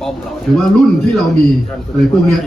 ป้อมเราหรือว่ารุ่นที่เรามีอะไรพวกเนี้ย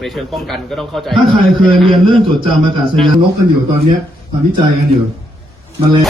ในเชิงป้องกันก็ต้องเข้าใจ ถ้าใครเคยเรียนเรื่องจดจำอากาศยานลบกันอยู่ตอนเนี้ยตอนวิจัยกันอยู่มันเลย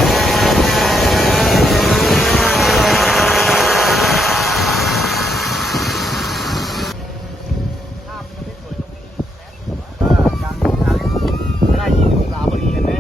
ได้ยี่สิบสามพอดีเห็นไหม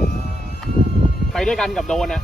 ไปด้วยกันกับโดนอะ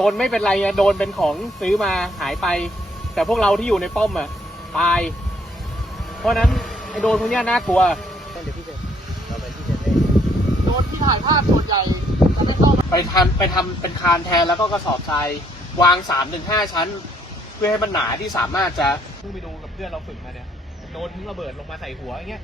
โดนไม่เป็นไรอะโดนเป็นของซื้อมาหายไป แต่พวกเราที่อยู่ในป้อมอะตาย เพราะฉะนั้นไอ้โดนพวกเนี้ยน่ากลัวโดนที่ถ่ายภาพส่วนใหญ่จะไม่เข้าไปทำไปทำเป็นคานแทนแล้วก็กระสอบทรายวางสามถึงห้าชั้น เพื่อให้มันหนาที่สามารถจะเพิ่งไปดูกับเพื่อนเราฝึกมาเนี่ย โดนทิ้งระเบิดลงมาใส่หัวอย่างเงี้ย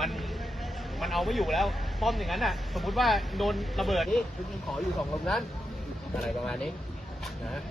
มันมันเอาไม่อยู่แล้ว ป้อมอย่างนั้นน่ะ สมมุติว่าโดนระเบิดนี่คุณขออยู่สองลมนั้น อะไรประมาณนี้นะ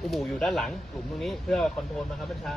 กูบูอยู่ด้านหลังหลุมตรงนี้เพื่อคอนโทรลมาครับบัญชา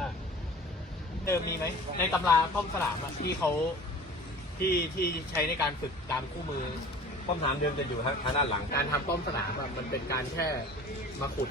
เดิมมีไหม ในตำราป้อมสนามอะที่เขาที่ที่ใช้ในการฝึกตามคู่มือ ป้อมสนามเดิมจะอยู่ทางด้านหลัง การทำป้อมสนามอะมันเป็นการแค่มาขุด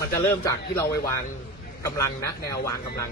มันจะเริ่มจากที่เราไปวางกำลังนะแนววางกำลัง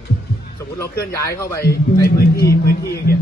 สมมุติเราเคลื่อนย้ายเข้าไปในพื้นที่พื้นที่เนี่ย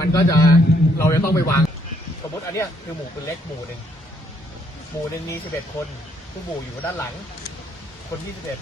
มันก็จะเราจะต้องไปวาง มมติอันเนี้ยคือหมู่เป็นเล็กหมู่หนึ่งหมู่หนึ่งมีสิบเอ็ดคนผู้หมู่อยู่ด้านหลัง คนที่สิบเอ็ด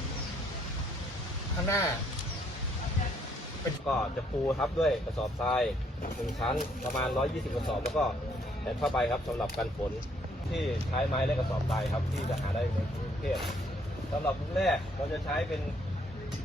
ข้างหน้าก็จะปูทับด้วยกระสอบทรายหนึ่งชั้นประมาณ 120กระสอบแล้วก็แผ่นผ้าใบครับสำหรับกันฝนที่ใช้ไม้และกระสอบทรายครับที่จะหาได้ในกรุงเทพสำหรับรุ่นแรกเราจะใช้เป็น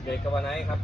เบรกกาวาไนท์ครับ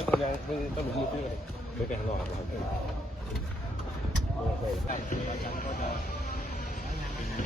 ไม่ต้องยังมึงต้องหลุมมือพี่เลยไม่ไปข้างนอกครับ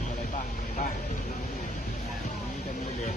อะไรบ้างอะไรบ้างนี่จะมีเหรียญ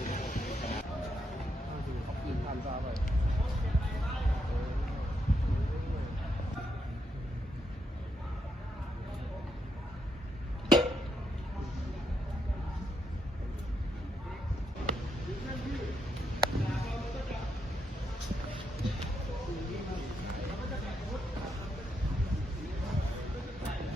ข้า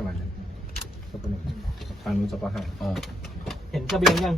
งหลังสัปหนึ่งทางนู้นสัปห้าเห็นทะเบียนยัง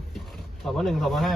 สอบว่าหนึ่งสอบว่าห้า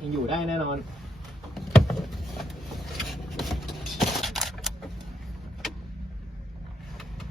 ยังอยู่ได้แน่นอน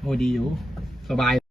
โอ้ดีอยู่ สบาย